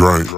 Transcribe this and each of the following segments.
Drink.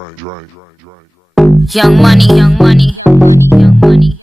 Young money, young money, young money.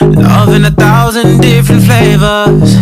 Love in a thousand different flavors.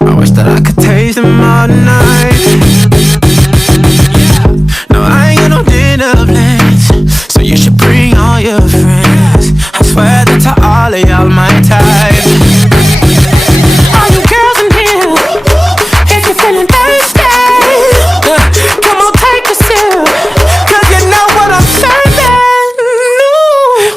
I wish that I could taste them all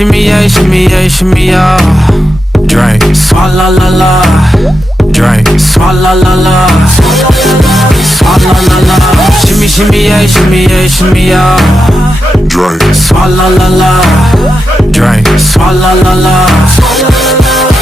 Shimmy, yeah, shimmy, yeah, shimmy, yeah. Drink, swalla la la. Drink, swalla la la. Swalla la la. Shimmy, shimmy, yeah, shimmy, yeah, shimmy, yeah. Drink. Swalla la la. Drink, swalla la la.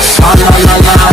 Swalla la la.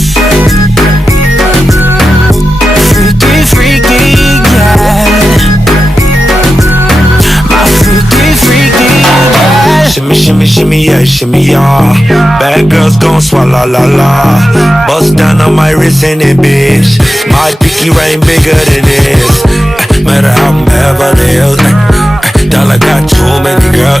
Shimmy, shimmy, shimmy, yeah, shimmy, yeah. Bad girls gon' swallow la la. Bust down on my wrist in it, bitch. My pinky ring bigger than this. Eh, Matter how I'm Beverly Hills. eh, eh, Dollar got too many girls.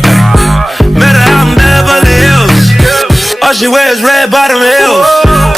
Matter how I'm Beverly Hills. All she wears red bottom heels.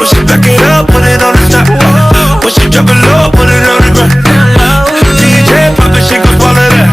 When she back it up, put it on the top. When she drop it low, put it on the ground. DJ pop it, she gon' swallow that.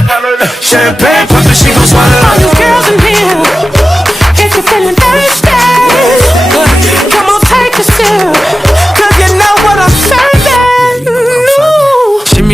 Champagne pop it, she gon' swallow that.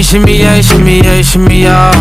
Shimmy, yeah, shimmy, yeah, shimmy, yeah.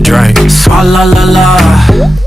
Drink, swalla la la.